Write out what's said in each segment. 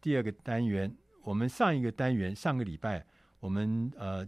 第二个单元，我们上一个单元上个礼拜，我们呃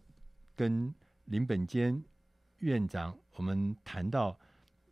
跟林本坚院长我们谈到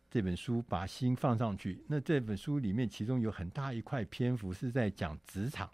这本书《把心放上去》。那这本书里面，其中有很大一块篇幅是在讲职场。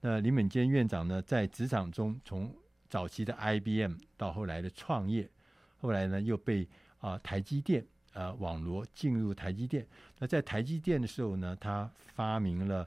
那林本坚院长呢，在职场中，从早期的 IBM 到后来的创业，后来呢又被啊、台积电啊、网罗进入台积电。那在台积电的时候呢，他发明了。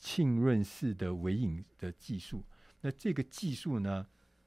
浸润式的微影的技术，那这个技术呢，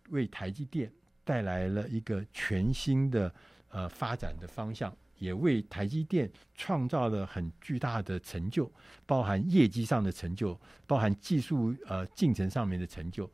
为台积电带来了一个全新的呃发展的方向，也为台积电创造了很巨大的成就，包含业绩上的成就，包含技术呃进程上面的成就。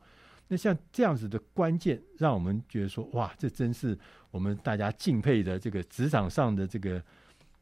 那像这样子的关键，让我们觉得说，哇，这真是我们大家敬佩的这个职场上的这个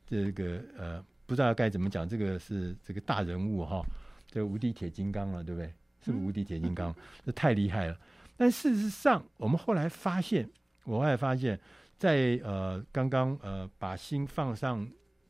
这个呃，不知道该怎么讲，这个是这个大人物哈。这无敌铁金刚了，对不对？是不是无敌铁金刚？这太厉害了。但事实上，我们后来发现，我后来发现，在呃刚刚呃把心放上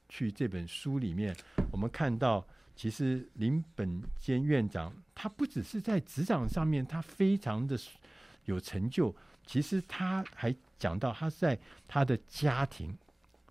去这本书里面，我们看到，其实林本坚院长他不只是在职场上面他非常的有成就，其实他还讲到他在他的家庭、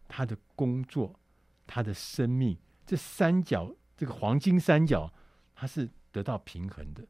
他的工作、他的生命这三角，这个黄金三角。它是得到平衡的。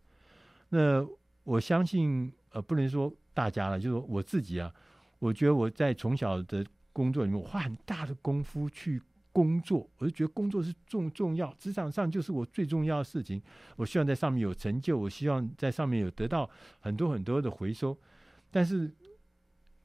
那我相信，呃，不能说大家了，就是我自己啊，我觉得我在从小的工作里面，我花很大的功夫去工作，我就觉得工作是重重要，职场上就是我最重要的事情。我希望在上面有成就，我希望在上面有得到很多很多的回收。但是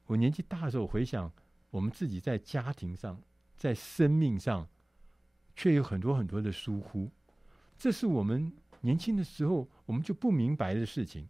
我年纪大的时候，回想我们自己在家庭上，在生命上，却有很多很多的疏忽。这是我们年轻的时候我们就不明白的事情，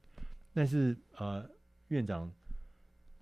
但是呃，院长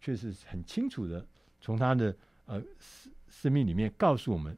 却是很清楚的从他的呃生生命里面告诉我们，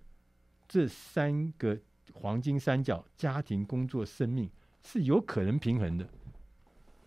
这三个黄金三角——家庭、工作、生命是有可能平衡的，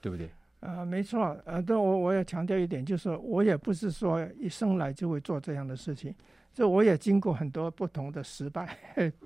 对不对？啊、呃，没错。呃，但我我要强调一点，就是我也不是说一生来就会做这样的事情。这我也经过很多不同的失败，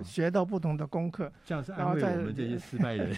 学到不同的功课。这样是安慰我们这些失败人，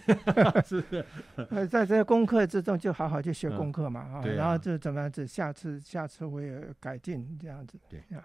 是 不是？呃，在这些功课之中，就好好去学功课嘛，啊、嗯，然后就怎么样子，下次下次我也改进这样子。对啊，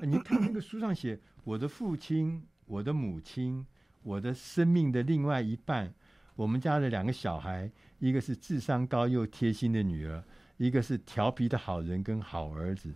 你看那个书上写，我的父亲、我的母亲、我的生命的另外一半，我们家的两个小孩，一个是智商高又贴心的女儿，一个是调皮的好人跟好儿子。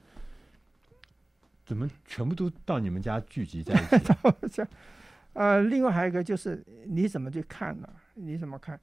怎么全部都到你们家聚集在一起？呃，另外还有一个就是你怎么去看呢、啊？你怎么看？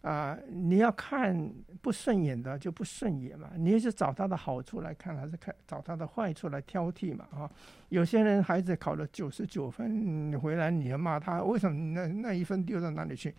啊、呃，你要看不顺眼的就不顺眼嘛。你是找他的好处来看，还是看找他的坏处来挑剔嘛？啊，有些人孩子考了九十九分，你回来你要骂他，为什么那那一分丢到哪里去？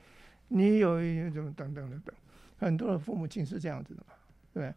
你有一种等等等等，很多的父母亲是这样子的嘛，对。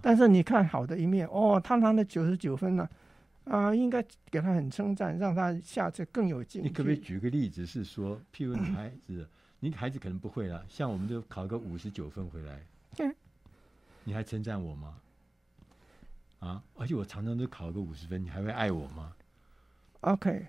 但是你看好的一面，哦，他拿了九十九分呢。啊，应该给他很称赞，让他下次更有劲。你可不可以举个例子，是说，譬如 你孩子，你孩子可能不会了，像我们就考个五十九分回来，嗯，你还称赞我吗？啊，而且我常常都考个五十分，你还会爱我吗？OK，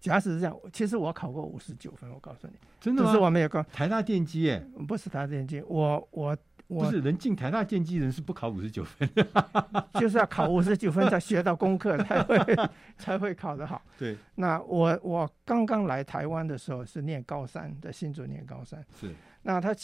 假使是这样，其实我考过五十九分，我告诉你，真的吗？是我没有考台大电机，哎，不是台大电机，我我我不是人进台大电机人是不考五十九分，就是要考五十九分才学到功课才会 才会考得好。对，那我我刚刚来台湾的时候是念高三，在新竹念高三。是，那他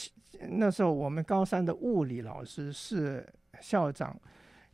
那时候我们高三的物理老师是校长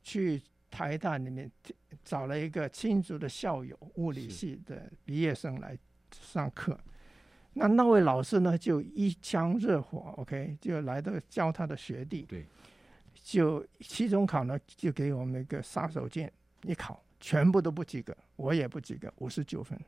去台大里面找了一个新竹的校友，物理系的毕业生来上课。那那位老师呢，就一腔热火，OK，就来到教他的学弟，对，就期中考呢，就给我们一个杀手锏，一考全部都不及格，我也不及格，五十九分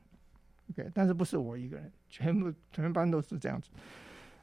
，OK，但是不是我一个人，全部全班都是这样子，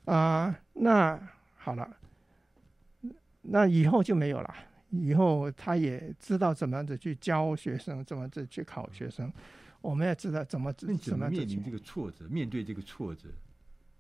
啊、呃，那好了，那以后就没有了，以后他也知道怎么样子去教学生，怎么子去考学生。嗯我们要知道怎么怎么怎么面临这个挫折，面对这个挫折，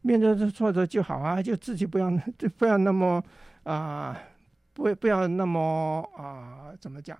面对这挫折就好啊，就自己不要 就不要那么啊、呃，不不要那么啊、呃，怎么讲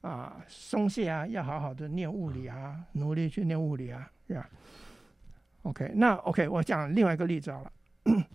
啊、呃，松懈啊，要好好的念物理啊，努力去念物理啊，对吧？OK，那 OK，我讲另外一个例子好了，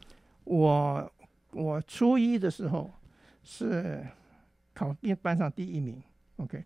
我我初一的时候是考班班上第一名，OK。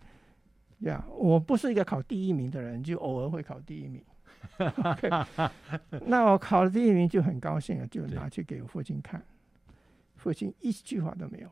呀，yeah, 我不是一个考第一名的人，就偶尔会考第一名。Okay, 那我考了第一名就很高兴了，就拿去给我父亲看。父亲一句话都没有，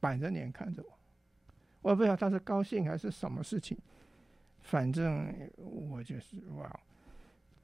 板着脸看着我。我不知道他是高兴还是什么事情，反正我就是哇，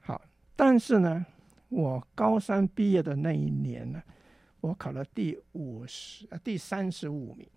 好。但是呢，我高三毕业的那一年呢，我考了第五十，啊第三十五名。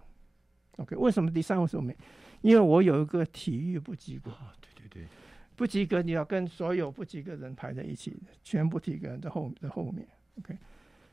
OK，为什么第三十五名？因为我有一个体育不及格，对对对，不及格你要跟所有不及格人排在一起，全部及格人在后在后面。OK，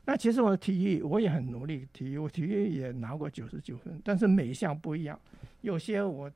那其实我的体育我也很努力，体育我体育也拿过九十九分，但是每一项不一样，有些我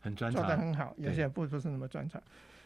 很专长，做得很好，有些不不是那么专长。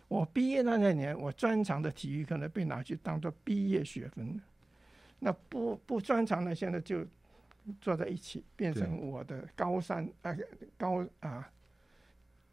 我毕业那那年，我专长的体育可能被拿去当做毕业学分，那不不专长的现在就。坐在一起，变成我的高三啊，高啊，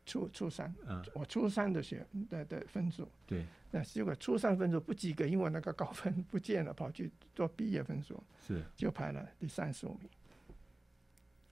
初初三，嗯、我初三的学的的分数，对，那结果初三分数不及格，因为那个高分不见了，跑去做毕业分数，是，就排了第三十五名。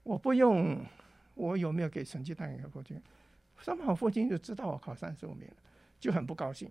我不用，我有没有给成绩单给父亲？三好父亲就知道我考三十五名了，就很不高兴。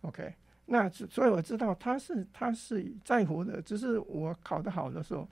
OK。那所以我知道他是他是在乎的，只是我考得好的时候，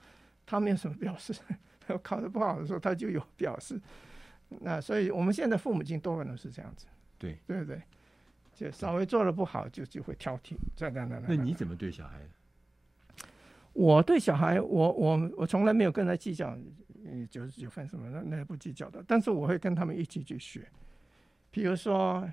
他没有什么表示；我考得不好的时候，他就有表示。那所以我们现在父母亲多半都是这样子，对对不对？就稍微做得不好，就就会挑剔。这样那样。那你怎么对小孩？我对小孩，我我我从来没有跟他计较，嗯，九十九分什么的，那也不计较的。但是我会跟他们一起去学，比如说。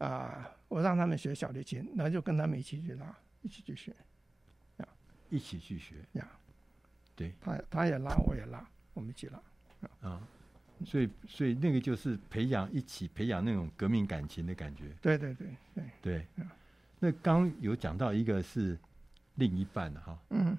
啊，我让他们学小提琴，那就跟他们一起去拉，一起去学，呀，一起去学呀，对，他他也拉，我也拉，我们一起拉，啊，所以所以那个就是培养一起培养那种革命感情的感觉，对对对对对，那刚有讲到一个是另一半哈，嗯，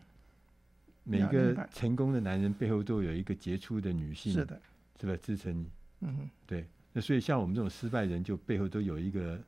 每个成功的男人背后都有一个杰出的女性，是的，是吧？支撑你，嗯，对。那所以像我们这种失败人，就背后都有一个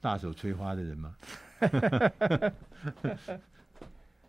大手催花的人吗？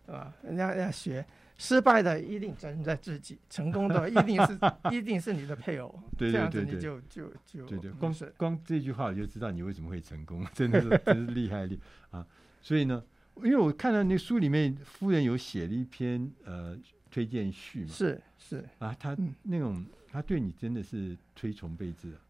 啊，人家要学失败的一定责任在自己，成功的一定是 一定是你的配偶。对对对对，这样子你就就就对对，光光这句话我就知道你为什么会成功，真的是真是厉害厉啊！所以呢，因为我看到那书里面夫人有写了一篇呃推荐序嘛，是是啊，他那种他对你真的是推崇备至啊。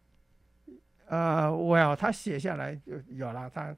呃，我要他写下来就有了。他，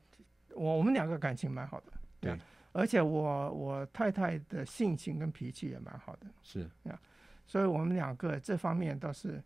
我我们两个感情蛮好的，对，而且我我太太的性情跟脾气也蛮好的，是啊，所以我们两个这方面倒是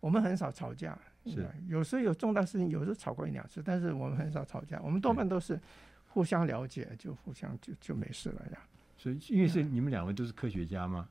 我们很少吵架，是，有时候有重大事情，有时候吵过一两次，但是我们很少吵架，我们多半都是互相了解，就互相就就没事了呀。所以，因为是你们两位都是科学家吗？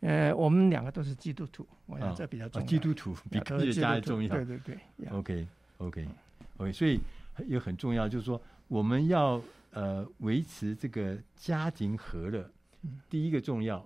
呃，我们两个都是基督徒，我想这比较重要。基督徒比科学家还重要。对对对。OK，OK，OK，所以也很重要，就是说我们要呃维持这个家庭和乐，第一个重要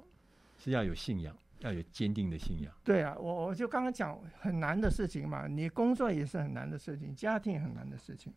是要有信仰，要有坚定的信仰。对啊，我我就刚刚讲很难的事情嘛，你工作也是很难的事情，家庭也很难的事情。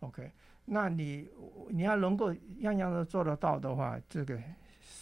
OK，那你你要能够样样都做得到的话，这个。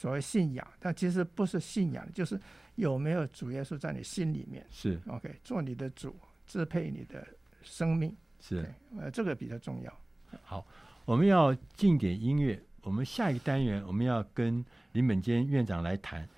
所谓信仰，但其实不是信仰，就是有没有主耶稣在你心里面。是 OK，做你的主，支配你的生命。是，呃，这个比较重要。好，我们要进点音乐。我们下一个单元，我们要跟林本坚院长来谈，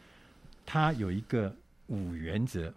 他有一个五原则，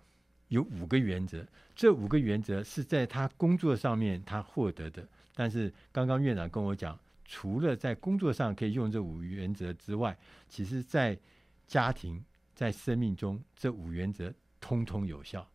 有五个原则。这五个原则是在他工作上面他获得的。但是刚刚院长跟我讲，除了在工作上可以用这五原则之外，其实在家庭、在生命中，这五原则通通有效。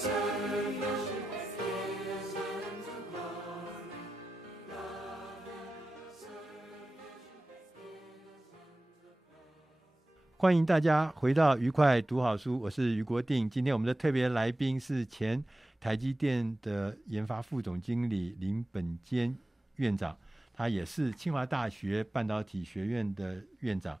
欢迎大家回到愉快读好书，我是余国定。今天我们的特别来宾是前台积电的研发副总经理林本坚院长，他也是清华大学半导体学院的院长。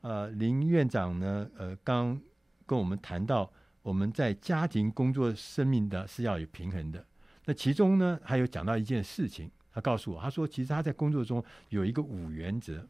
呃，林院长呢，呃，刚跟我们谈到我们在家庭、工作、生命的是要有平衡的。那其中呢，还有讲到一件事情，他告诉我，他说其实他在工作中有一个五原则。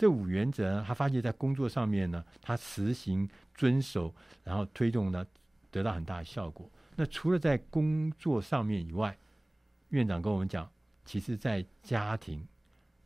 这五原则，他发现在工作上面呢，他实行遵守，然后推动呢，得到很大的效果。那除了在工作上面以外，院长跟我们讲，其实在家庭、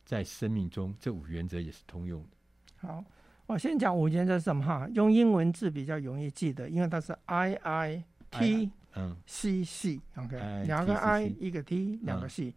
在生命中，这五原则也是通用的。好，我先讲五原则是什么哈？用英文字比较容易记得，因为它是 I I T 嗯 C C，OK，两个 I 一个 T 两个 C。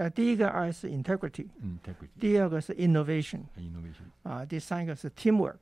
呃，第一个 I 是 integrity，integrity，第二个是 innovation，innovation，啊，第三个是 teamwork，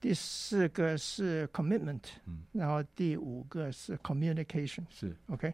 第四个是 commitment，嗯，然后第五个是 communication，是。OK，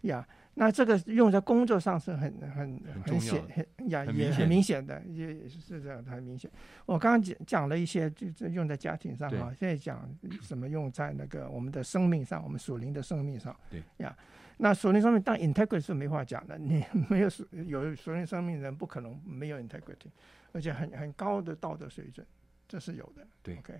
呀，那这个用在工作上是很很很显很呀也很明显的，也是这样很明显。我刚刚讲讲了一些，就用在家庭上啊，现在讲什么用在那个我们的生命上，我们属灵的生命上，对。呀。那属灵生命当 integrity 是没话讲的，你 没有属有属灵生命人不可能没有 integrity，而且很很高的道德水准，这是有的。对，OK，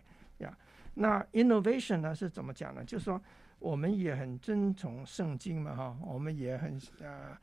呀、yeah，那 innovation 呢是怎么讲呢？就是说我们也很遵从圣经嘛，哈，我们也很啊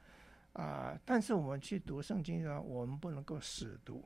啊，但是我们去读圣经的时候，我们不能够死读，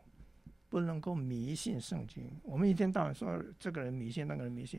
不能够迷信圣经。我们一天到晚说这个人迷信，那个人迷信，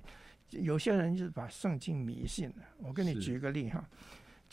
有些人就是把圣经迷信了。我给你举个例哈。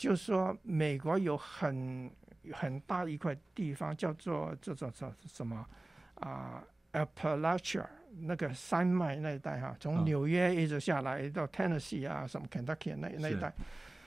就是说，美国有很很大一块地方叫做叫做叫什么啊，Appalachia 那个山脉那一带哈，从纽约一直下来到 Tennessee 啊，什么 Kentucky 那那一带，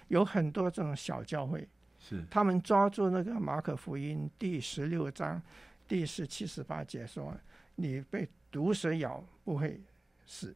有很多这种小教会。是。他们抓住那个马可福音第十六章第十七十八节说：“你被毒蛇咬不会死，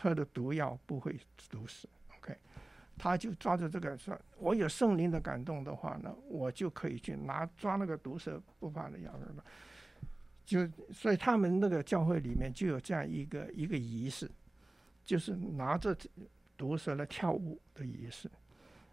喝的毒药不会毒死。”他就抓着这个说：“我有圣灵的感动的话呢，我就可以去拿抓那个毒蛇不怕的药。”就所以他们那个教会里面就有这样一个一个仪式，就是拿着毒蛇来跳舞的仪式，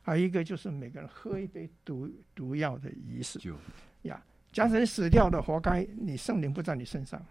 还有一个就是每个人喝一杯毒毒药的仪式。就呀，假使你死掉的，活该，你圣灵不在你身上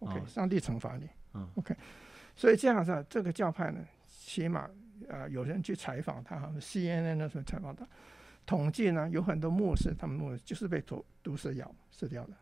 ，OK，、哦、上帝惩罚你、嗯、，OK。所以这样子，这个教派呢，起码啊、呃，有人去采访他，CNN 那时候采访他，统计呢，有很多牧师，他们牧师就是被毒毒蛇咬死掉的。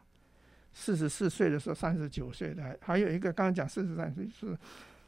四十四岁的时候，三十九岁的，还有一个刚刚讲四十三岁是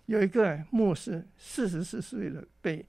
有一个牧师，四十四岁的被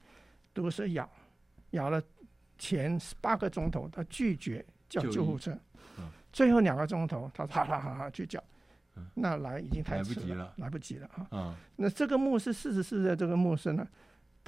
毒蛇咬，咬了前八个钟头，他拒绝叫救护车，嗯、最后两个钟头，他哈哈哈哈去叫。那来已经太迟了，了，来不及了啊！嗯、那这个牧师四十四岁的这个牧师呢，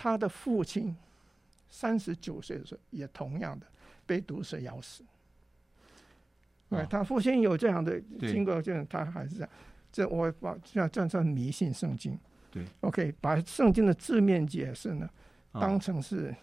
他的父亲三十九岁的时候也同样的被毒蛇咬死。对、哦，他父亲有这样的经过，就他还是这样。这我把这样这样迷信圣经。对，OK，把圣经的字面解释呢，哦、当成是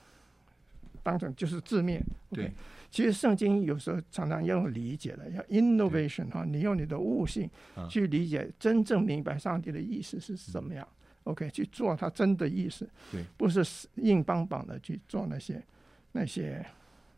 当成就是字面。对。其实圣经有时候常常要用理解的，要 innovation 哈，你用你的悟性去理解，真正明白上帝的意思是什么样。OK，去做他真的意思，对，不是硬邦邦的去做那些那些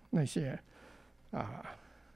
那些啊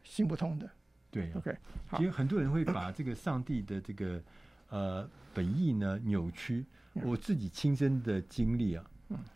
行不通的。对，OK，其实很多人会把这个上帝的这个呃本意呢扭曲。我自己亲身的经历啊，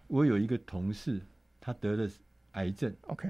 我有一个同事，他得了癌症。OK。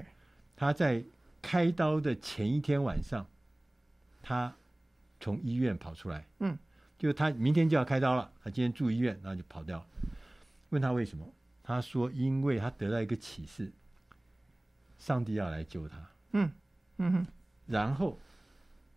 他在开刀的前一天晚上，他从医院跑出来，嗯，就他明天就要开刀了，他今天住医院，然后就跑掉了。问他为什么？他说因为他得到一个启示，上帝要来救他。嗯嗯哼，然后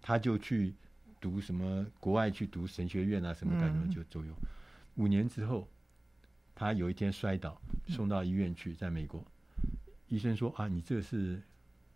他就去读什么国外去读神学院啊，什么干什么就都有。五年之后，他有一天摔倒，送到医院去，在美国，医生说啊，你这是。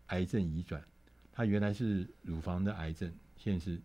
癌症移转，他原来是乳房的癌症，现在是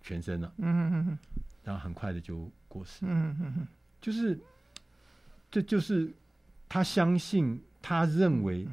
全身了。嗯嗯嗯，然后很快的就过世。嗯嗯嗯，就是，这就是他相信，他认为，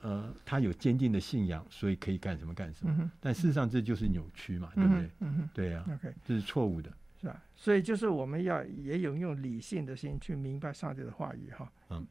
呃，他有坚定的信仰，所以可以干什么干什么。但事实上这就是扭曲嘛，对不对？嗯嗯，对呀。OK，这是错误的，是吧？所以就是我们要也有用理性的心去明白上帝的话语哈。嗯。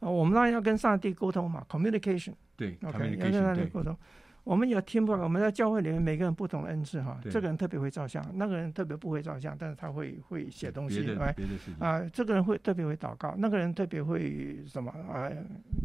啊，我们当然要跟上帝沟通嘛，communication。对，OK，要跟上帝沟通。我们有听不？我们在教会里面，每个人不同的恩赐哈。这个人特别会照相，那个人特别不会照相，但是他会会写东西，对吧？啊，这个人会特别会祷告，那个人特别会什么啊？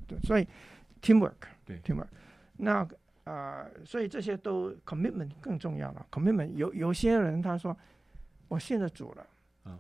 对，所以 teamwork，对，teamwork。那啊，所以这些都 commitment 更重要了。commitment 有有些人他说，我信了主了，啊，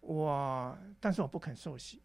我但是我不肯受洗。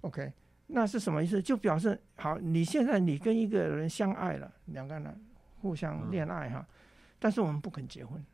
OK，那是什么意思？就表示好，你现在你跟一个人相爱了，两个人互相恋爱哈，但是我们不肯结婚，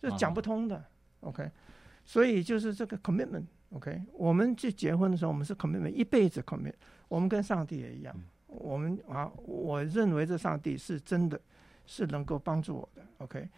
这讲不通的。OK，所以就是这个 commitment。OK，我们去结婚的时候，我们是 commitment，一辈子 commit。我们跟上帝也一样，我们啊，我认为这上帝是真的，是能够帮助我的。OK，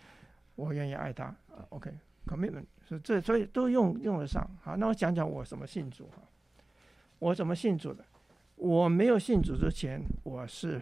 我愿意爱他。OK，commitment，所以这所以都用用得上。好，那我讲讲我什么信主哈。我怎么信主的？我没有信主之前，我是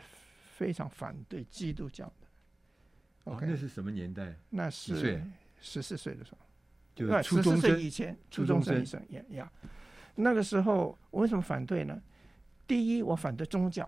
非常反对基督教的。OK，那是什么年代？那是十四岁的时候，就初中生以前，初中生以上也呀。那个时候，我为什么反对呢？第一，我反对宗教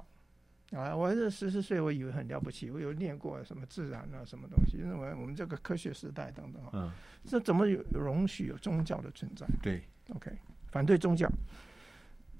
啊！我这十四岁，我以为很了不起，我有念过什么自然啊，什么东西，认为我们这个科学时代等等啊。嗯。这怎么有容许有宗教的存在？对。OK，反对宗教。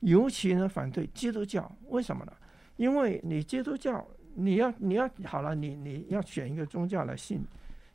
尤其呢，反对基督教，为什么呢？因为你基督教，你要你要好了，你你要选一个宗教来信，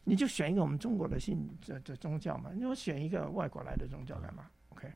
你就选一个我们中国的信这这宗教嘛。你要选一个外国来的宗教干嘛？OK？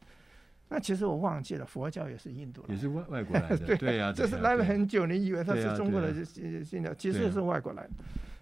那其实我忘记了，佛教也是印度的，也是外外国来的，对对呀，这是来了很久，你以为他是中国的信信教，其实是外国来的。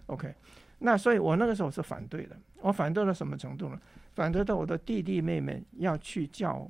OK？那所以我那个时候是反对的，我反对到什么程度呢？反对到我的弟弟妹妹要去教。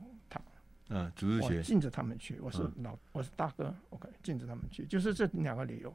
嗯，主日学禁止他们去。我是老，嗯、我是大哥，OK，禁止他们去，就是这两个理由。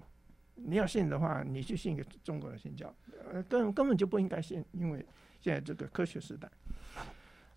你要信的话，你去信一个中国的信教，呃，根根本就不应该信，因为现在这个科学时代。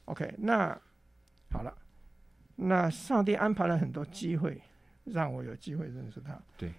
OK，那好了，那上帝安排了很多机会，让我有机会认识他。对，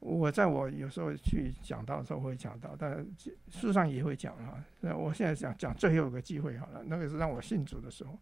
我在我有时候去讲到的时候会讲到，但书上也会讲啊。那我现在讲讲最后一个机会好了，那个是让我信主的时候。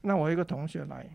那我一个同学来，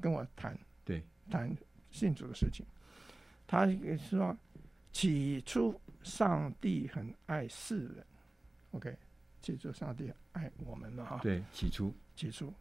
跟我谈，对，谈信主的事情。他说，起初上帝很爱世人，OK，起初上帝爱我们嘛，哈，对，起初，起初。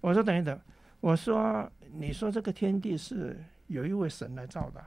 我说等一等，我说你说这个天地是有一位神来造的，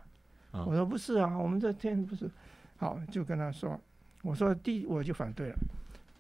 啊，我说不是啊，我们这天不是，好，就跟他说，我说第我就反对了，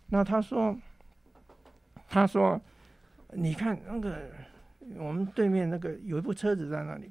那他说，他说，你看那个我们对面那个有一部车子在那里。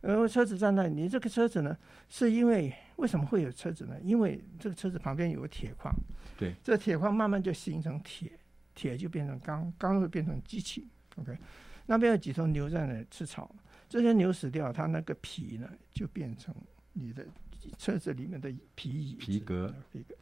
然后车子在那里，你这个车子呢，是因为为什么会有车子呢？因为这个车子旁边有个铁矿，对，这铁矿慢慢就形成铁，铁就变成钢，钢会变成机器。OK，那边有几头牛在那吃草，这些牛死掉，它那个皮呢就变成你的车子里面的皮椅、皮革、皮革。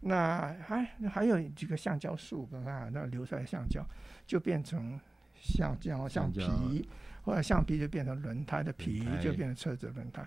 那还还有几个橡胶树，啊，那留下来橡胶就变成橡胶、橡皮。或者橡皮就变成轮胎的皮，就变成车子轮胎。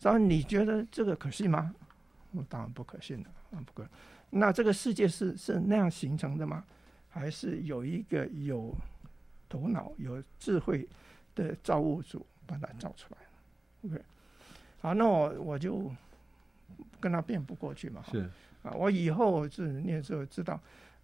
然后你觉得这个可信吗？我当然不可信了，啊不可。那这个世界是是那样形成的吗？还是有一个有头脑、有智慧的造物主把它造出来？OK，好，那我我就跟他辩不过去嘛。是啊，我以后是念书知道。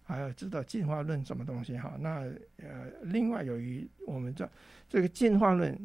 还要知道进化论什么东西哈？那呃，另外有一我们这这个进化论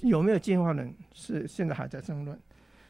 有没有进化论是现在还在争论，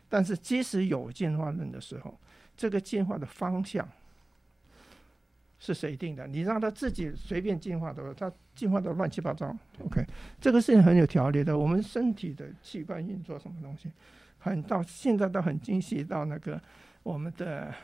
但是即使有进化论的时候，这个进化的方向是谁定的？你让他自己随便进化的，他进化的乱七八糟。OK，这个事情很有条理的。我们身体的器官运作什么东西，很到现在都很精细到那个我们的。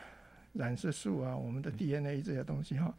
染色素啊，我们的 DNA 这些东西哈，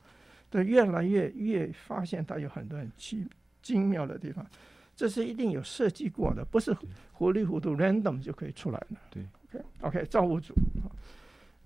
都越来越越发现它有很多很奇精妙的地方，这是一定有设计过的，不是糊里糊涂 random 就可以出来的。对，OK OK，造物主。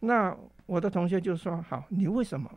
那我的同学就说：“好，你为什么？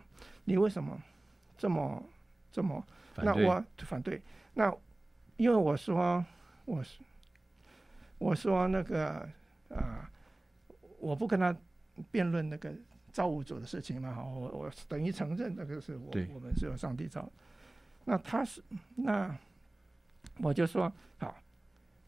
你为什么这么这么？那我反对。那因为我说我是我说那个啊、呃，我不跟他辩论那个。”造物主的事情嘛，好，我我等于承认那个是我我们是有上帝造。那他是那我就说好，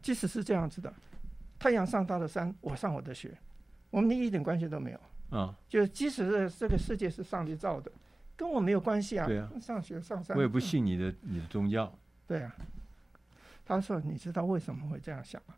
即使是这样子的，太阳上他的山，我上我的学，我们一点关系都没有啊。就是即使是这个世界是上帝造的，跟我没有关系啊。对啊，上学上山。我也不信你的你的宗教。对啊，他说你知道为什么会这样想吗？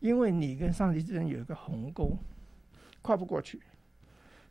因为你跟上帝之间有一个鸿沟，跨不过去。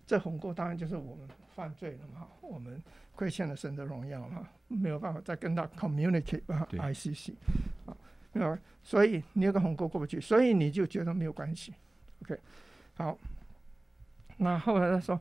这鸿沟当然就是我们犯罪了嘛，我们亏欠了神的荣耀嘛，没有办法再跟他 communicate 啊，ICC 啊，没有，所以你有个鸿沟过不去，所以你就觉得没有关系，OK，好，那后来他说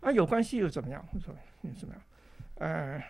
啊，有关系又怎么样？我说你怎么样？呃，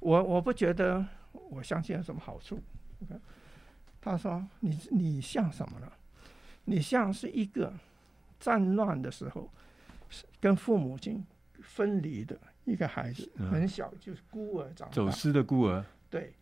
我我不觉得我相信有什么好处，OK，他说你你像什么呢？你像是一个战乱的时候。跟父母亲分离的一个孩子，很小就是孤儿长大，走失的孤儿。对，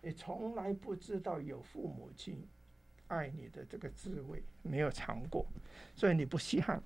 你从来不知道有父母亲爱你的这个滋味，没有尝过，所以你不稀罕。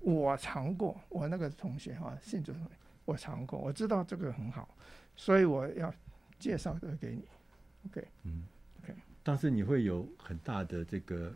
我尝过，我那个同学哈，信主同学，我尝过，我知道这个很好，所以我要介绍这个给你。OK，嗯，OK，但是你会有很大的这个。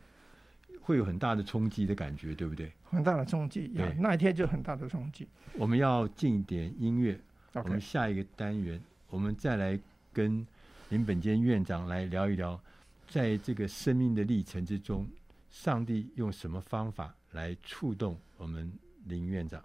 会有很大的冲击的感觉，对不对？很大的冲击，对，那一天就很大的冲击。我们要进一点音乐.我们下一个单元，我们再来跟林本坚院长来聊一聊，在这个生命的历程之中，上帝用什么方法来触动我们林院长。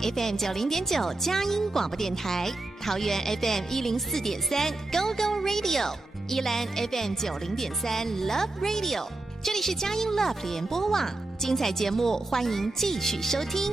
FM 九零点九佳音广播电台，桃园 FM 一零四点三 Go Go Radio，宜兰 FM 九零点三 Love Radio，这里是佳音 Love 联播网，精彩节目欢迎继续收听。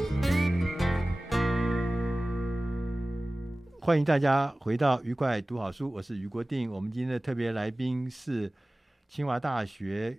欢迎大家回到愉快读好书，我是余国定。我们今天的特别来宾是清华大学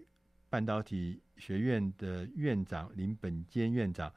半导体学院的院长林本坚院长。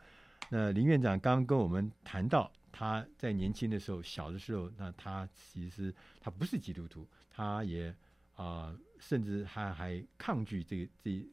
那林院长刚跟我们谈到，他在年轻的时候，小的时候，那他其实他不是基督徒，他也啊、甚至他还抗拒这个这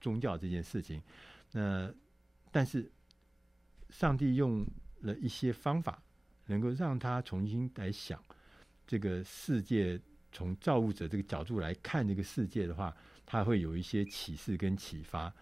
宗教这件事情。那但是上帝用了一些方法，能够让他重新来想这个世界，从造物者这个角度来看这个世界的话，他会有一些启示跟启发。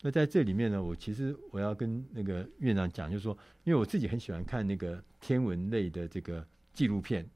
那在这里面呢，我其实我要跟那个院长讲，就是说，因为我自己很喜欢看那个天文类的这个纪录片，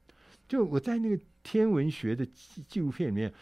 就我在那个天文学的纪纪录片里面，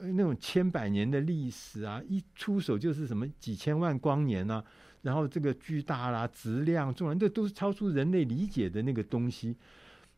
那种千百年的历史啊，一出手就是什么几千万光年啊，然后这个巨大啦、质量、重量，这都是超出人类理解的那个东西。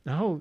然后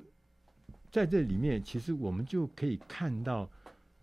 在这里面，其实我们就可以看到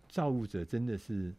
造物者真的是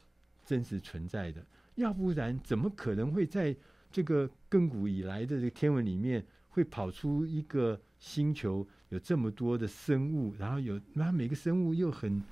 真实存在的。要不然，怎么可能会在这个亘古以来的这个天文里面，会跑出一个星球，有这么多的生物，然后有，那每个生物又很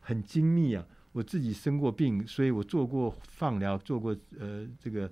很精密啊！我自己生过病，所以我做过放疗，做过呃这个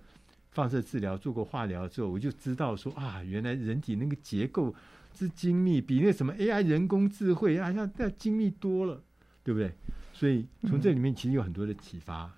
放射治疗，做过化疗之后，我就知道说啊，原来人体那个结构之精密，比那什么 AI 人工智慧啊，要要精密多了，对不对？所以从这里面其实有很多的启发。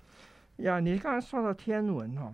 呀，你刚才说到天文哈，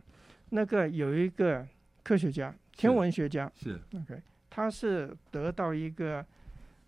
那个有一个科学家，天文学家是，是 OK，他是得到一个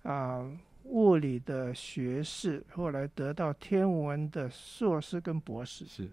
啊、呃、物理的学士，后来得到天文的硕士跟博士是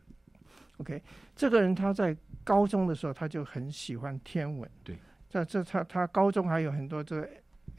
OK。这个人他在高中的时候他就很喜欢天文，对，在这他他高中还有很多这个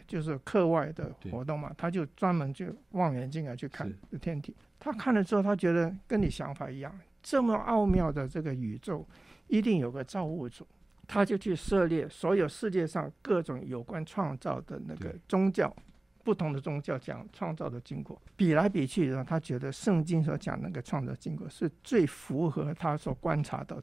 就是课外的活动嘛，他就专门就望远镜啊去看天体。他看了之后，他觉得跟你想法一样。这么奥妙的这个宇宙，一定有个造物主，他就去涉猎所有世界上各种有关创造的那个宗教，不同的宗教讲创造的经过，比来比去，让他觉得圣经所讲那个创造经过是最符合他所观察到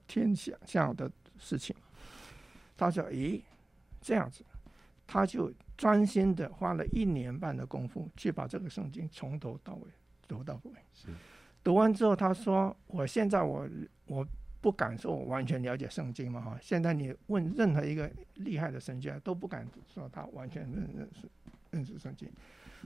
天象象的事情。他说：“咦，这样子，他就专心的花了一年半的功夫去把这个圣经从头到尾读到尾。”是。读完之后，他说：“我现在我我不敢说我完全了解圣经嘛哈。现在你问任何一个厉害的神学家都不敢说他完全认认识认识圣经。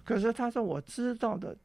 可是他说我知道的，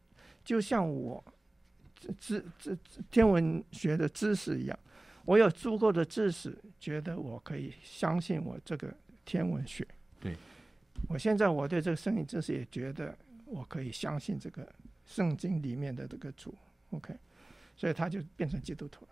就像我知知天文学的知识一样，我有足够的知识，觉得我可以相信我这个天文学。对，我现在我对这个圣经知识也觉得我可以相信这个圣经里面的这个主。” OK，所以他就变成基督徒了。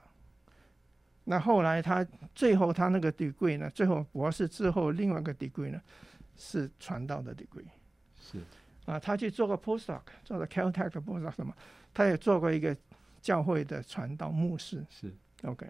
那后来他最后他那个 degree 呢，最后博士之后另外一个 degree 呢，是传道的 degree。是啊，他去做个 postdoc，做了 Caltech postdoc 什么，他也做过一个教会的传道牧师。是 OK，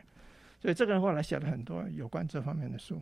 所以这个人后来写了很多有关这方面的书，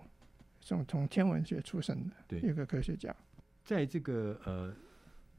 从从天文学出身的一个科学家。在这个呃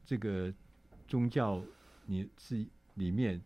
这个宗教你是里面。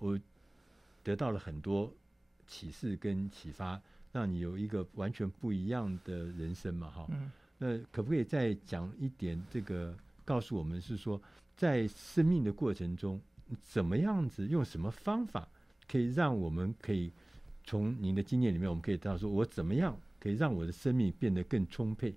我得到了很多启示跟启发，让你有一个完全不一样的人生嘛，哈。嗯。那可不可以再讲一点这个，告诉我们是说，在生命的过程中，怎么样子用什么方法可以让我们可以从您的经验里面，我们可以知道说，我怎么样可以让我的生命变得更充沛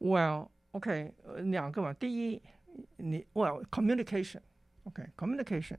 ？Well，OK，、两个嘛。第一，你 Well，communication，OK，communication、okay,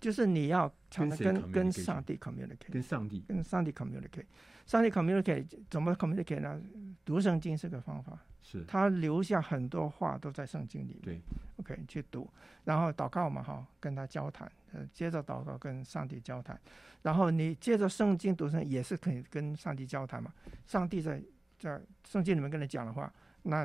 就是你要常常跟跟上帝 communicate，跟上帝。跟上帝 communicate。上帝 communicate 怎么 communicate 呢？读圣经是个方法，是。他留下很多话都在圣经里面。对，OK，去读，然后祷告嘛，哈，跟他交谈，呃，接着祷告跟上帝交谈，然后你接着圣经读圣也是可以跟上帝交谈嘛。上帝在在圣经里面跟你讲的话，那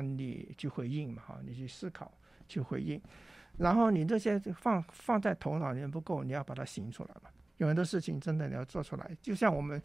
你去回应嘛，哈，你去思考去回应，然后你这些放放在头脑里面不够，你要把它行出来嘛。有很多事情真的你要做出来，就像我们。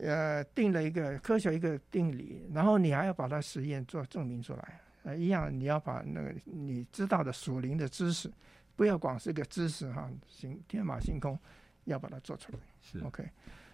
呃，定了一个科学一个定理，然后你还要把它实验做证明出来，呃，一样你要把那个你知道的属灵的知识，不要光是个知识哈，行天马行空，要把它做出来。是 OK，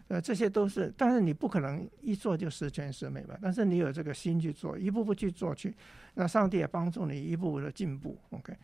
呃，这些都是，但是你不可能一做就十全十美吧？但是你有这个心去做，一步步去做去，那上帝也帮助你一步步的进步。OK，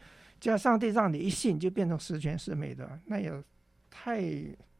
只要上帝让你一信就变成十全十美的，那也太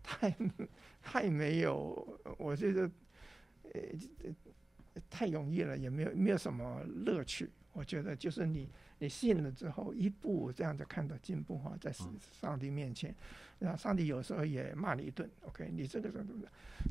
太。太没有，我觉得，呃，太容易了，也没有没有什么乐趣。我觉得就是你你信了之后，一步这样子看到进步哈，在上帝面前，然后上帝有时候也骂你一顿，OK，你这个什么，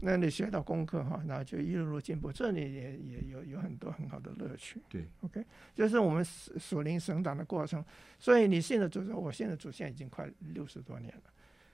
那你学到功课哈，然后就一路路进步，这里也也有有很多很好的乐趣。对，OK，就是我们属灵成长的过程。所以你现在主之后，我现在主现在已经快六十多年了。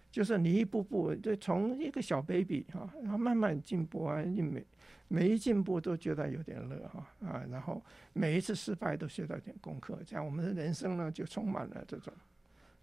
就是你一步步，就从一个小 baby 哈，然后慢慢进步啊，你每每一进步都觉得有点乐哈啊，然后每一次失败都学到一点功课，这样我们的人生呢就充满了这种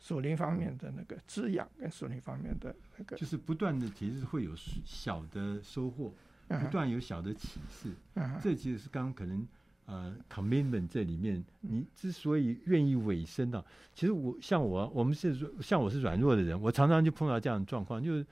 属灵方面的那个滋养跟属灵方面的那个，就是不断的其实会有小的收获，不断有小的启示，啊、这其实是刚刚可能。呃，commitment 这里面，你之所以愿意委身到，其实我像我，我们是像我是软弱的人，我常常就碰到这样的状况，就是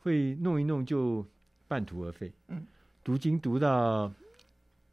会弄一弄就半途而废。嗯，读经读到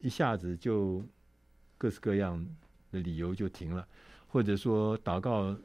一下子就各式各样的理由就停了，或者说祷告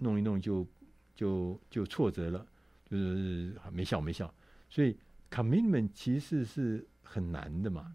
弄一弄就就就挫折了，就是没效没效。所以 commitment 其实是很难的嘛。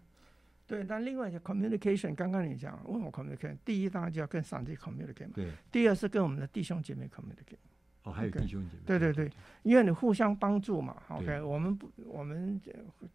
对，但另外一个 communication，刚刚你讲问我 communication，第一当然就要跟上帝 communicate 嘛。对。第二是跟我们的弟兄姐妹 communicate。哦，还有弟兄姐妹。对对对，因为你互相帮助嘛。OK，我们不，我们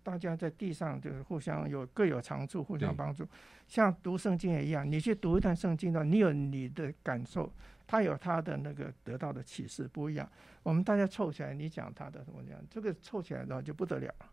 大家在地上就是互相有各有长处，互相帮助。像读圣经也一样，你去读一段圣经呢，你有你的感受，他有他的那个得到的启示不一样。我们大家凑起来，你讲他的怎么讲，这个凑起来的话就不得了了。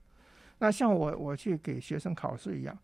那像我我去给学生考试一样。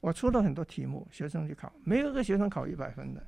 我出了很多题目，学生去考，没有一个学生考一百分的。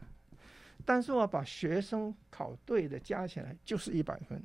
但是我把学生考对的加起来就是一百分，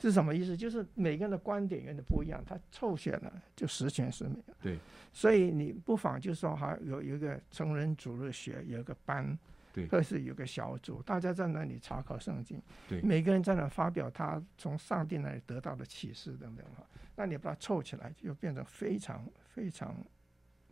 是什么意思？就是每个人的观点有点不一样，他凑选了就十全十美了。对，所以你不妨就说哈，有有一个成人主日学，有一个班，对，或是有个小组，大家在那里查考圣经，对，每个人在那发表他从上帝那里得到的启示等等。哈，那你把它凑起来，就变成非常非常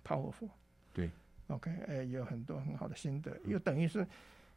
powerful。对，OK，哎，有很多很好的心得，又等于是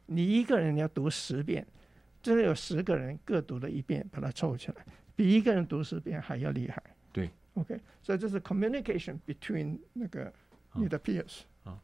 你一个人要读十遍，真的有十个人各读了一遍，把它凑起来，比一个人读十遍还要厉害。对，OK，所以这是 communication between 那个你的 peers。啊，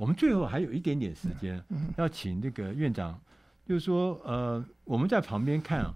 我们最后还有一点点时间，嗯，要请这个院长，就是说，呃，我们在旁边看啊，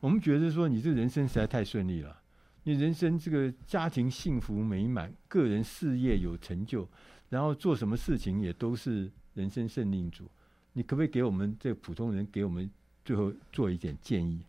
我们觉得说你这人生实在太顺利了，你人生这个家庭幸福美满，个人事业有成就。然后做什么事情也都是人生胜利组，你可不可以给我们这个普通人，给我们最后做一点建议？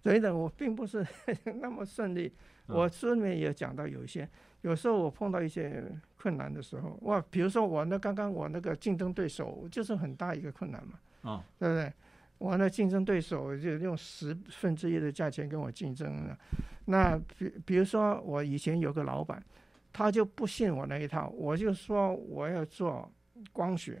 对的，我并不是 那么顺利。我书里面也讲到，有一些有时候我碰到一些困难的时候，哇，比如说我那刚刚我那个竞争对手就是很大一个困难嘛，啊，对不对？我那竞争对手就用十分之一的价钱跟我竞争了。那比比如说我以前有个老板。他就不信我那一套，我就说我要做光学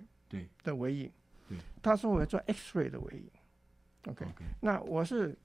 对的微影，对，他说我要做 X-ray 的微影，OK，, okay. 那我是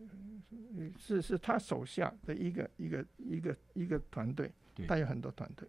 是是他手下的一个一个一个一个团队，他有很多团队，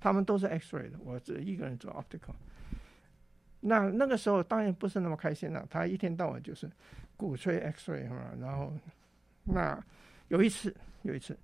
他们都是 X-ray 的，我只一个人做 optical。那那个时候当然不是那么开心了，他一天到晚就是鼓吹 X-ray 哈，然后那有一次有一次，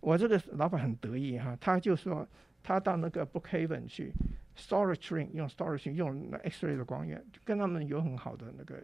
我这个老板很得意哈，他就说他到那个 Bookhaven 去 storage ring 用 storage 用 X-ray 的光源，跟他们有很好的那个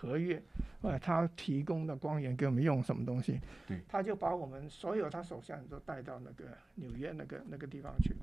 合约，呃，他提供的光源给我们用什么东西，对，他就把我们所有他手下人都带到那个纽约那个那个地方去。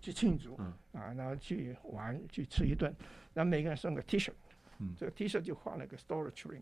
去庆祝，啊，然后去玩，去吃一顿，然后每个人送个 T 恤，嗯，这个 T 恤就画了个 storage ring，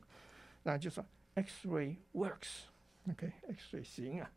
那就说 X-ray works，OK，X-ray 行啊，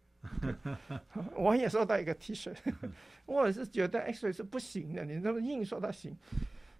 我也收到一个 T 恤，我是觉得 X-ray 是不行的，你这么硬说它行，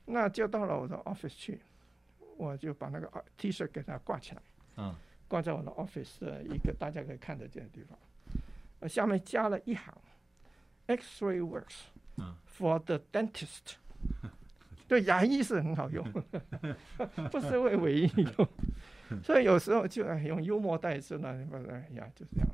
那就到了我的 office 去，我就把那个 T 恤给它挂起来，嗯，挂在我的 office 的一个大家可以看得见的地方，呃下面加了一行 X-ray works。For the dentist，对牙医是很好用，不是为唯一用，所以有时候就用幽默代之呢，哎呀，就这样。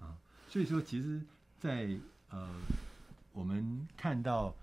啊，所以说，其实在，在呃，我们看到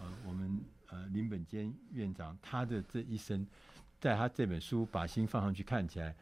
呃，我们呃林本坚院长他的这一生，在他这本书把心放上去看起来。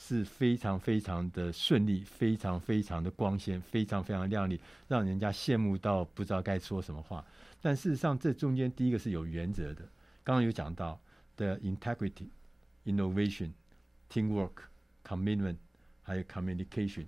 是非常非常的顺利，非常非常的光鲜，非常非常亮丽，让人家羡慕到不知道该说什么话。但事实上，这中间第一个是有原则的，刚刚有讲到的 integrity、innovation、teamwork、commitment，还有 communication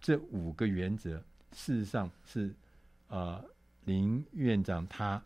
这五个原则，事实上是呃林院长他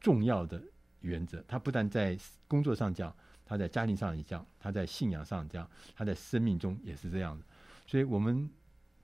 重要的原则。他不但在工作上讲。他在家庭上也这样，他在信仰上这样，他在生命中也是这样的。所以我们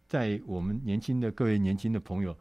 在我们年轻的各位年轻的朋友，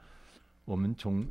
我们从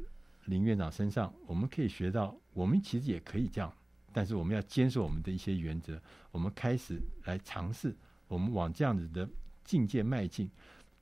林院长身上，我们可以学到，我们其实也可以这样，但是我们要坚守我们的一些原则，我们开始来尝试，我们往这样子的境界迈进。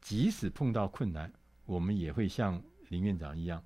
即使碰到困难，我们也会像林院长一样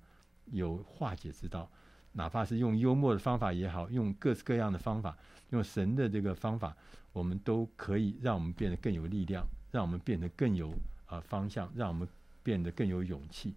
有化解之道，哪怕是用幽默的方法也好，用各式各样的方法。用神的这个方法，我们都可以让我们变得更有力量，让我们变得更有啊、方向，让我们变得更有勇气。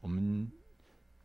我们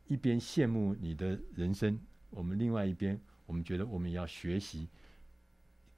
一边羡慕你的人生，我们另外一边，我们觉得我们也要学习，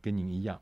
跟您一样，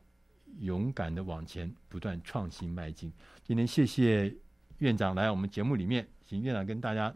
勇敢的往前，不断创新迈进。今天谢谢院长来我们节目里面，请院长跟大家。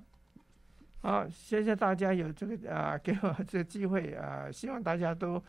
好，谢谢大家有这个啊，给我这个机会啊，希望大家都。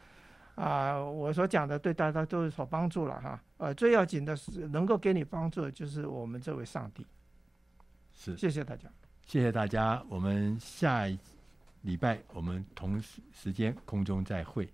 啊，我所讲的对大家都有所帮助了哈。呃，最要紧的是能够给你帮助的就是我们这位上帝。是，谢谢大家，谢谢大家。我们下一礼拜我们同时时间空中再会。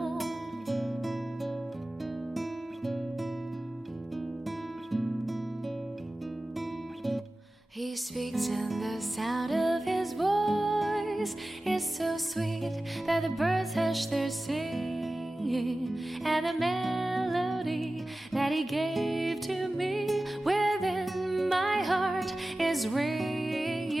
is so sweet that the birds hush their singing, and the melody that he gave to me within my heart is ringing.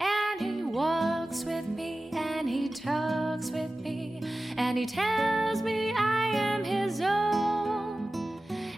And he walks with me, and he talks with me, and he tells me I am his own,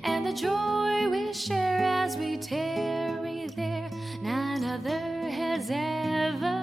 and the joy. ever.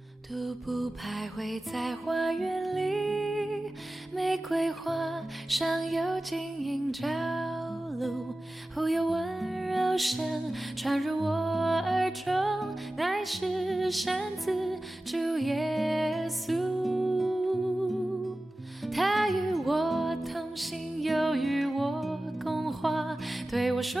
说：“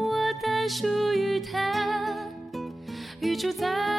我单属于他。”宇宙在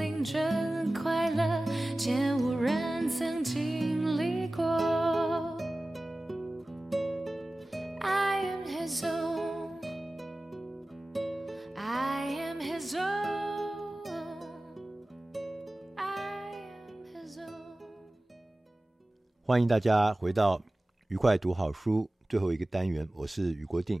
欢迎大家回到愉快读好书最后一个单元，我是余国定。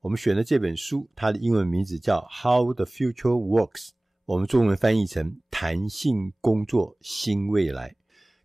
我们选的这本书，它的英文名字叫《How the Future Works》，我们中文翻译成《弹性工作新未来》。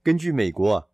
根据美国啊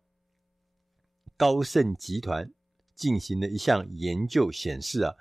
高盛集团进行的一项研究显示啊，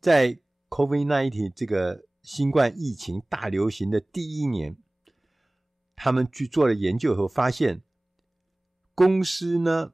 在 COVID-19 这个新冠疫情大流行的第一年，他们去做了研究后发现，公司呢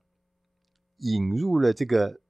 引入了这个。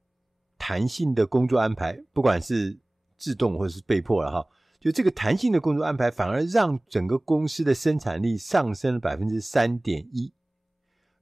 弹性的工作安排，不管是自动或者是被迫了哈，就这个弹性的工作安排，反而让整个公司的生产力上升了百分之三点一。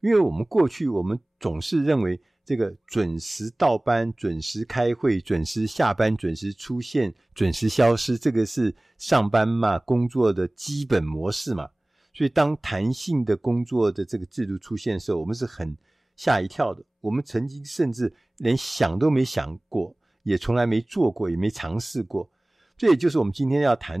因为我们过去我们总是认为这个准时到班、准时开会、准时下班、准时出现、准时消失，这个是上班嘛工作的基本模式嘛。所以当弹性的工作的这个制度出现的时候，我们是很吓一跳的。我们曾经甚至连想都没想过，也从来没做过，也没尝试过。这也就是我们今天要谈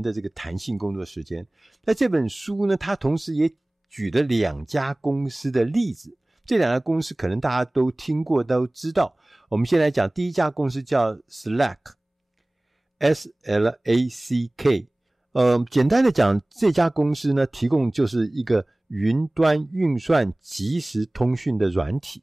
的这个弹性工作时间。那这本书呢，它同时也举了两家公司的例子。这两家公司可能大家都听过，都知道。我们先来讲第一家公司叫 Slack，S L A C K。呃，简单的讲，这家公司呢，提供就是一个云端运算即时通讯的软体。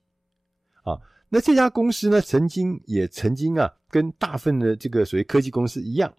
啊，那这家公司呢，曾经也曾经啊，跟大部分的这个所谓科技公司一样，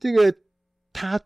这个他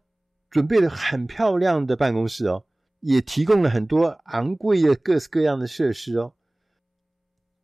准备了很漂亮的办公室哦，也提供了很多昂贵的各式各样的设施哦。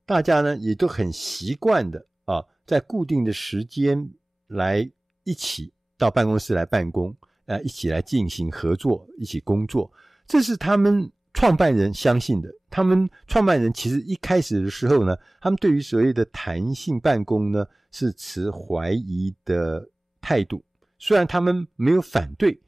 大家呢也都很习惯的啊，在固定的时间来一起到办公室来办公，啊，一起来进行合作，一起工作，这是他们。创办人相信的，他们创办人其实一开始的时候呢，他们对于所谓的弹性办公呢是持怀疑的态度。虽然他们没有反对，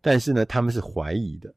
但是呢，他们是怀疑的。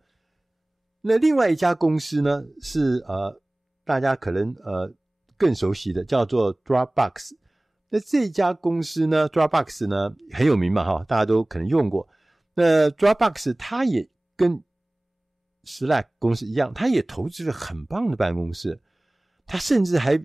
那另外一家公司呢，是呃大家可能呃更熟悉的，叫做 Dropbox。那这家公司呢，Dropbox 呢很有名嘛，哈，大家都可能用过。那 Dropbox 它也跟 Slack 公司一样，他也投资了很棒的办公室，他甚至还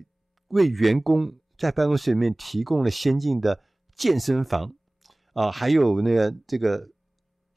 为员工在办公室里面提供了先进的健身房啊，还有那个这个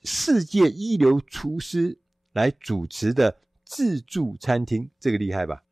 世界一流厨师来主持的自助餐厅，这个厉害吧？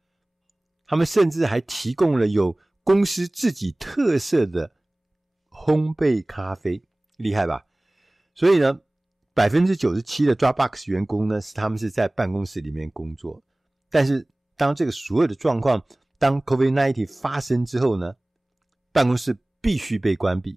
他们甚至还提供了有公司自己特色的烘焙咖啡，厉害吧？所以呢，百分之九十七的 Dropbox 员工呢，是他们是在办公室里面工作。但是，当这个所有的状况，当 COVID-19 发生之后呢，办公室必须被关闭，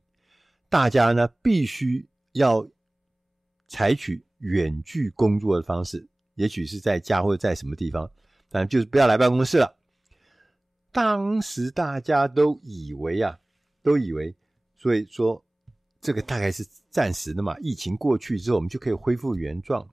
大家呢必须要采取远距工作的方式，也许是在家或者在什么地方，反正就是不要来办公室了。当时大家都以为啊，都以为，所以说。这个大概是暂时的嘛，疫情过去之后，我们就可以恢复原状。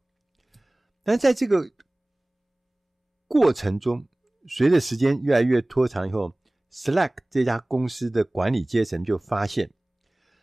但在这个过程中，随着时间越来越拖长以后，Slack 这家公司的管理阶层就发现，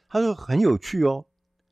他说很有趣哦。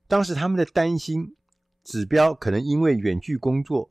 当时他们的担心指标可能因为远距工作，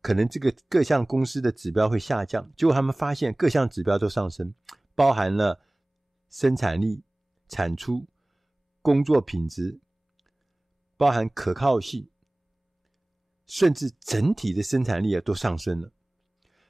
可能这个各项公司的指标会下降。结果他们发现各项指标都上升，包含了生产力、产出。工作品质，包含可靠性，甚至整体的生产力啊都上升了。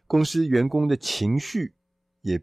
公司员工的情绪也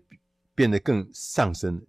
变得更上升了。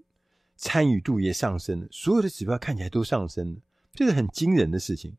参与度也上升了，所有的指标看起来都上升了，这是很惊人的事情。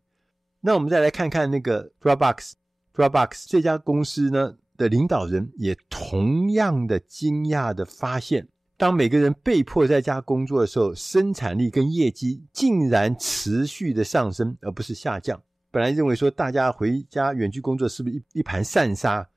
那我们再来看看那个 Dropbox Dropbox，Dropbox 这家公司呢的领导人也同样的惊讶的发现，当每个人被迫在家工作的时候，生产力跟业绩竟然持续的上升，而不是下降。本来认为说大家回家远距工作是不是一一盘散沙？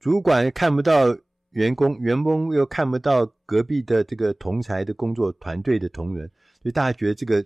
主管看不到员工，员工又看不到隔壁的这个同侪的工作团队的同仁，所以大家觉得这个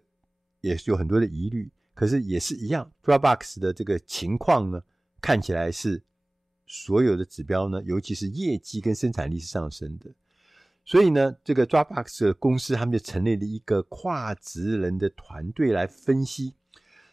也是有很多的疑虑。可是也是一样，Dropbox 的这个情况呢，看起来是所有的指标呢，尤其是业绩跟生产力是上升的。所以呢，这个 Dropbox 的公司他们就成立了一个跨职人的团队来分析。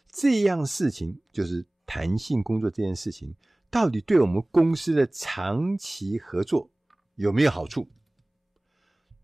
这样事情就是弹性工作这件事情，到底对我们公司的长期合作有没有好处？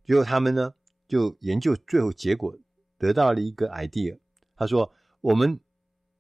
结果他们呢就研究，最后结果得到了一个 idea。他说：“我们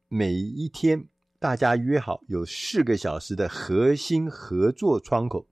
每一天大家约好有四个小时的核心合作窗口，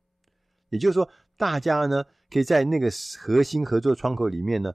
也就是说，大家呢可以在那个核心合作窗口里面呢。”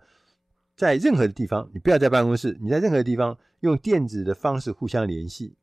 在任何的地方，你不要在办公室，你在任何地方用电子的方式互相联系。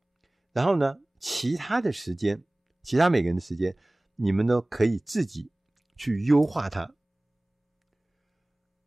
然后呢，其他的时间，其他每个人的时间，你们都可以自己去优化它。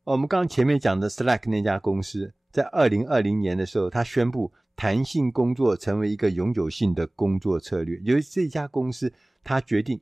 我们刚刚前面讲的 Slack 那家公司，在二零二零年的时候，他宣布弹性工作成为一个永久性的工作策略。由于这家公司，他决定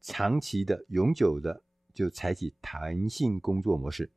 长期的、永久的就采取弹性工作模式。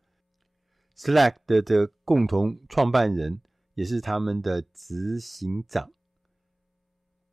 Slack 的的共同创办人也是他们的执行长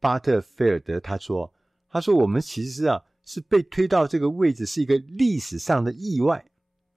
巴特菲尔德，他说：“他说我们其实啊是被推到这个位置是一个历史上的意外。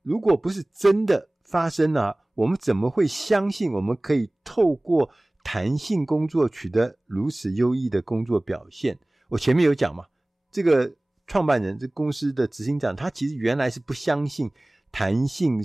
如果不是真的发生了啊，我们怎么会相信我们可以透过弹性工作取得如此优异的工作表现？我前面有讲嘛，这个创办人这公司的执行长，他其实原来是不相信弹性。”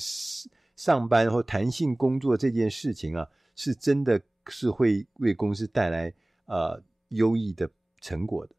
上班或弹性工作这件事情啊，是真的是会为公司带来呃优异的成果的。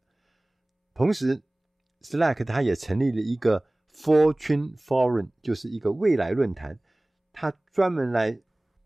同时，Slack 它也成立了一个 Fortune Forum，就是一个未来论坛，他专门来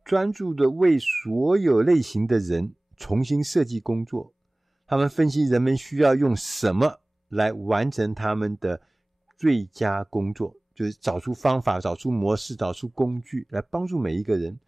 专注的为所有类型的人重新设计工作。他们分析人们需要用什么来完成他们的最佳工作。就是找出方法，找出模式，找出工具来帮助每一个人，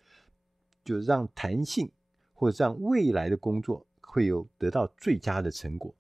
就让弹性或者让未来的工作会有得到最佳的成果。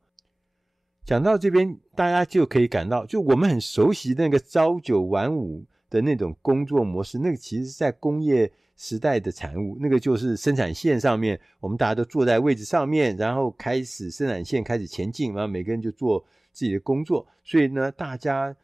讲到这边，大家就可以感到，就我们很熟悉那个朝九晚五的那种工作模式，那个其实是在工业时代的产物。那个就是生产线上面，我们大家都坐在位置上面，然后开始生产线开始前进，然后每个人就做自己的工作。所以呢，大家。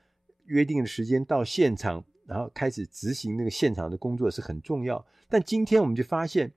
约定的时间到现场，然后开始执行那个现场的工作是很重要。但今天我们就发现，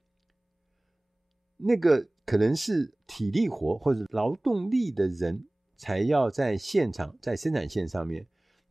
那个可能是体力活或者劳动力的人才要在现场，在生产线上面。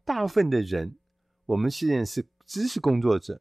大部分的人，我们现在是知识工作者，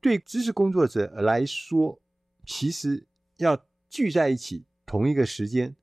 对知识工作者来说，其实要聚在一起同一个时间，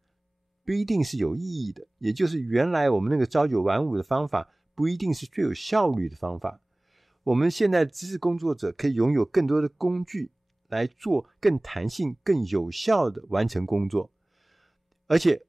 不一定是有意义的。也就是原来我们那个朝九晚五的方法。不一定是最有效率的方法。我们现在知识工作者可以拥有更多的工具来做更弹性、更有效的完成工作。而且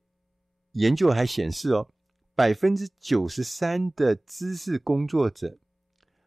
研究还显示哦，百分之九十三的知识工作者，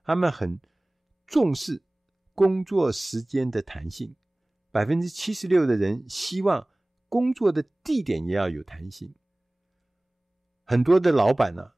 他们很重视工作时间的弹性。百分之七十六的人希望工作的地点也要有弹性。很多的老板呢、啊。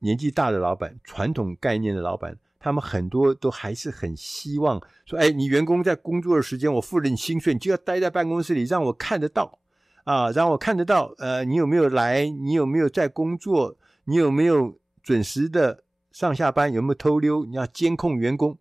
年纪大的老板，传统概念的老板，他们很多都还是很希望说：“哎，你员工在工作的时间，我付了你薪水，你就要待在办公室里，让我看得到啊，让我看得到。呃，你有没有来？你有没有在工作？你有没有准时的上下班？有没有偷溜？你要监控员工。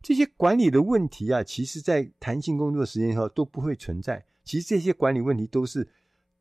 这些管理的问题啊，其实在弹性工作时间以后都不会存在。其实这些管理问题都是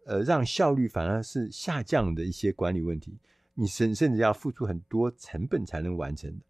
呃，让效率反而是下降的一些管理问题。”你甚甚至要付出很多成本才能完成的，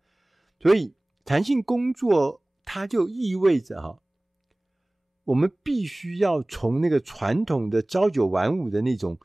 所以弹性工作它就意味着哈，我们必须要从那个传统的朝九晚五的那种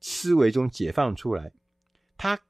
思维中解放出来。它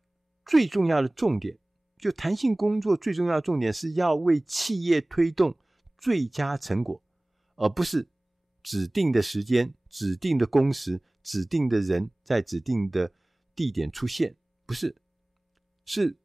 最重要的重点就弹性工作最重要的重点是要为企业推动最佳成果，而不是指定的时间、指定的工时、指定的人在指定的地点出现，不是，是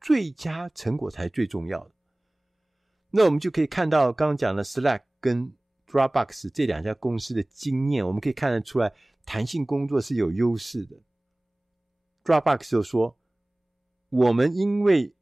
最佳成果才最重要的。那我们就可以看到刚刚讲的 Slack 跟 Dropbox 这两家公司的经验，我们可以看得出来，弹性工作是有优势的。Dropbox 就说，我们因为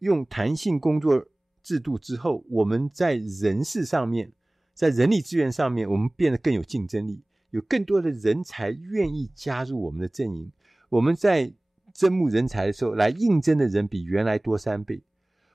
用弹性工作制度之后，我们在人事上面，在人力资源上面，我们变得更有竞争力，有更多的人才愿意加入我们的阵营。我们在征募人才的时候，来应征的人比原来多三倍。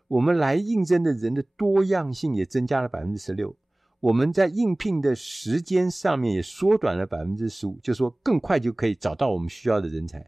我们来应征的人的多样性也增加了百分之十六，我们在应聘的时间上面也缩短了百分之十五，就说更快就可以找到我们需要的人才，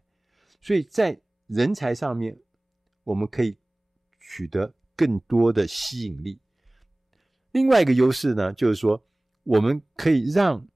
所以在人才上面我们可以取得更多的吸引力。另外一个优势呢，就是说我们可以让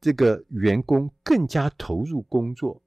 这个员工更加投入工作，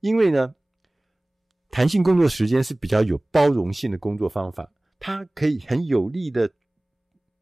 因为呢，弹性工作时间是比较有包容性的工作方法。它可以很有力的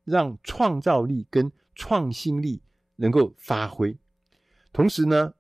让创造力跟创新力能够发挥，同时呢，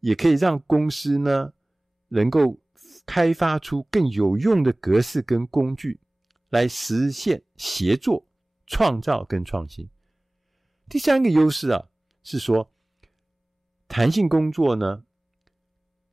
也可以让公司呢能够开发出更有用的格式跟工具来实现协作、创造跟创新。第三个优势啊，是说弹性工作呢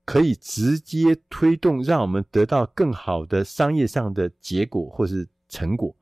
可以直接推动，让我们得到更好的商业上的结果，或是。成果，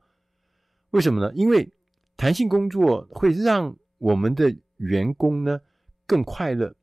为什么呢？因为弹性工作会让我们的员工呢更快乐，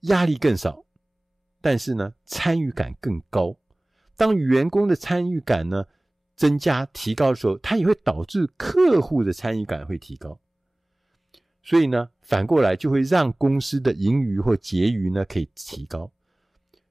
压力更少，但是呢参与感更高。当员工的参与感呢增加提高的时候，它也会导致客户的参与感会提高。所以呢，反过来就会让公司的盈余或结余呢可以提高。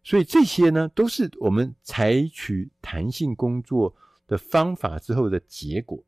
所以这些呢都是我们采取弹性工作的方法之后的结果。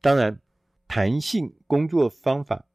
当然，弹性工作方法，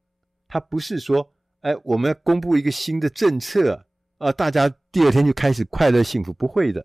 它不是说，哎，我们要公布一个新的政策啊，大家第二天就开始快乐幸福，不会的。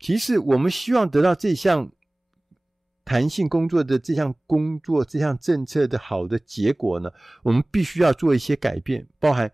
其实，我们希望得到这项弹性工作的这项工作、这项政策的好的结果呢，我们必须要做一些改变，包含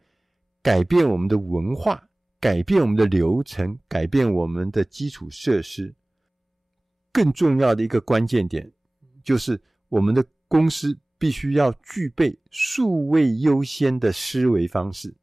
改变我们的文化、改变我们的流程、改变我们的基础设施。更重要的一个关键点，就是我们的公司必须要具备数位优先的思维方式。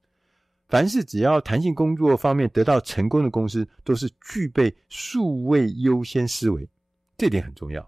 凡是只要弹性工作方面得到成功的公司，都是具备数位优先思维，这点很重要。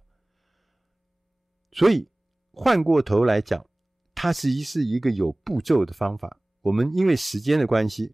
所以换过头来讲，它实际是一个有步骤的方法。我们因为时间的关系，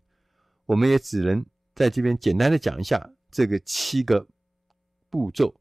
我们也只能在这边简单的讲一下这个七个步骤。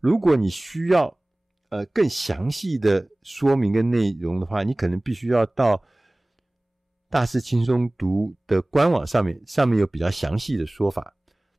如果你需要呃更详细的说明跟内容的话，你可能必须要到大师轻松读的官网上面，上面有比较详细的说法。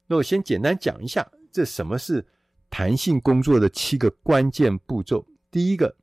那我先简单讲一下，这什么是弹性工作的七个关键步骤。第一个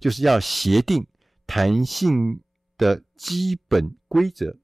就是要协定弹性的基本规则，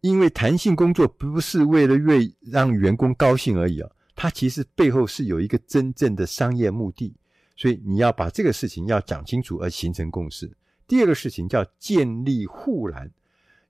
因为弹性工作不是为了为让员工高兴而已啊。它其实背后是有一个真正的商业目的，所以你要把这个事情要讲清楚而形成共识。第二个事情叫建立护栏，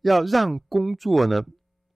要让工作呢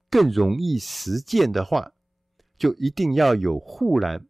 更容易实践的话，就一定要有护栏，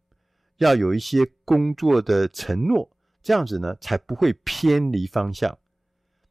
要有一些工作的承诺，这样子呢才不会偏离方向。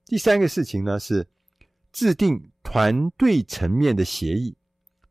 第三个事情呢是制定团队层面的协议，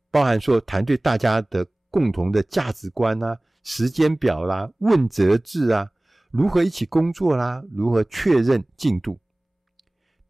包含说团队大家的。共同的价值观啊，时间表啦、问责制啊，如何一起工作啦、如何确认进度。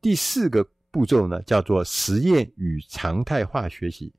第四个步骤呢，叫做实验与常态化学习，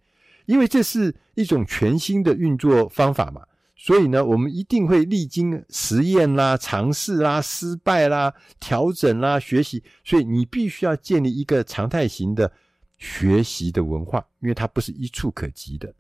因为这是一种全新的运作方法嘛，所以呢，我们一定会历经实验啦、尝试啦、失败啦、调整啦、学习，所以你必须要建立一个常态型的学习的文化，因为它不是一触可及的。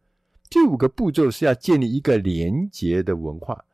第五个步骤是要建立一个连结的文化，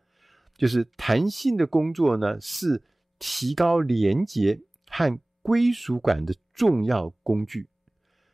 就是弹性的工作呢，是提高连结和归属感的重要工具，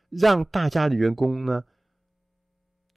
让大家的员工呢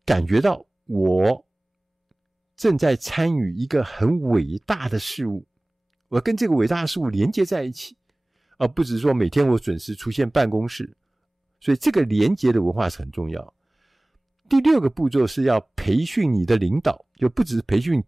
感觉到我正在参与一个很伟大的事物，我跟这个伟大的事物连接在一起，而不只是说每天我准时出现办公室。所以这个连接的文化是很重要。第六个步骤是要培训你的领导，就不只是培训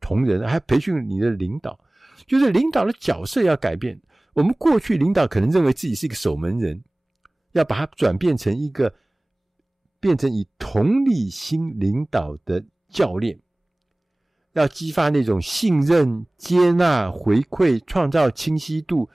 同仁，还培训你的领导，就是领导的角色要改变。我们过去领导可能认为自己是一个守门人，要把它转变成一个变成以同理心领导的教练。要激发那种信任、接纳、回馈，创造清晰度，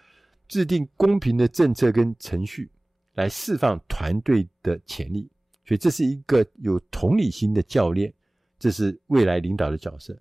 制定公平的政策跟程序，来释放团队的潜力。所以，这是一个有同理心的教练，这是未来领导的角色。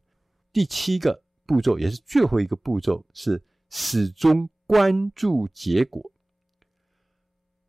第七个步骤，也是最后一个步骤，是始终关注结果。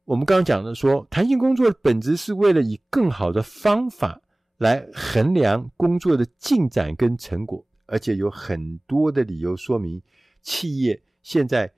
我们刚刚讲的说，弹性工作的本质是为了以更好的方法。来衡量工作的进展跟成果，而且有很多的理由说明，企业现在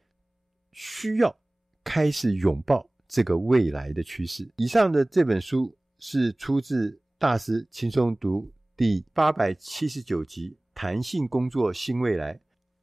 需要开始拥抱这个未来的趋势。以上的这本书是出自大师轻松读第八百七十九集《弹性工作新未来》。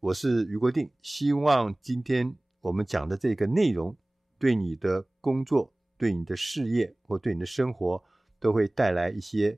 我是余国定，希望今天我们讲的这个内容，对你的工作、对你的事业或对你的生活，都会带来一些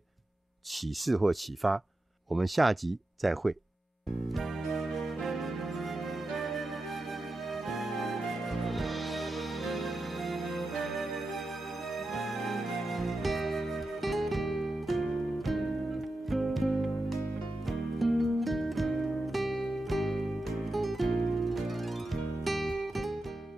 启示或启发，我们下集再会。